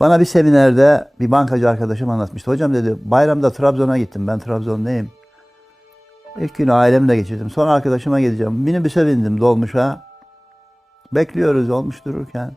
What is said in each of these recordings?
Bana bir seminerde bir bankacı arkadaşım anlatmıştı. Hocam dedi bayramda Trabzon'a gittim. Ben Trabzon'dayım. İlk günü ailemle geçirdim. Sonra arkadaşıma gideceğim. Minibüse bindim dolmuşa. Bekliyoruz olmuş dururken.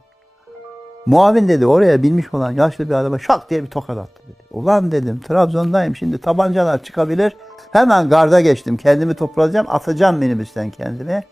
Muavin dedi oraya binmiş olan yaşlı bir adama şak diye bir tokat attı dedi. Ulan dedim Trabzon'dayım şimdi tabancalar çıkabilir. Hemen garda geçtim. Kendimi toplayacağım. Atacağım minibüsten kendimi.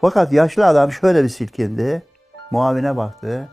Fakat yaşlı adam şöyle bir silkindi. Muavine baktı.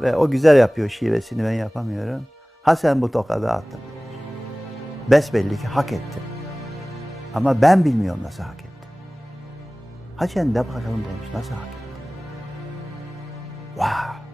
Ve o güzel yapıyor şivesini ben yapamıyorum. Ha sen bu tokadı attın. Besbelli ki hak ettim. Ama ben bilmiyorum nasıl hak ettim. Ha sen de bakalım demiş nasıl hak ettim. Wow.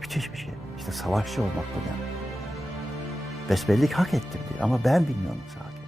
Müthiş bir şey. İşte savaşçı olmak bu demek. Besbelli ki hak ettim diyor ama ben bilmiyorum nasıl hak ettim.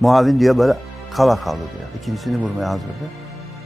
Muavin diyor böyle kala kaldı diyor. İkincisini vurmaya hazırdı.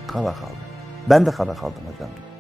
Kala kaldı. Ben de kala kaldım hocam diyor.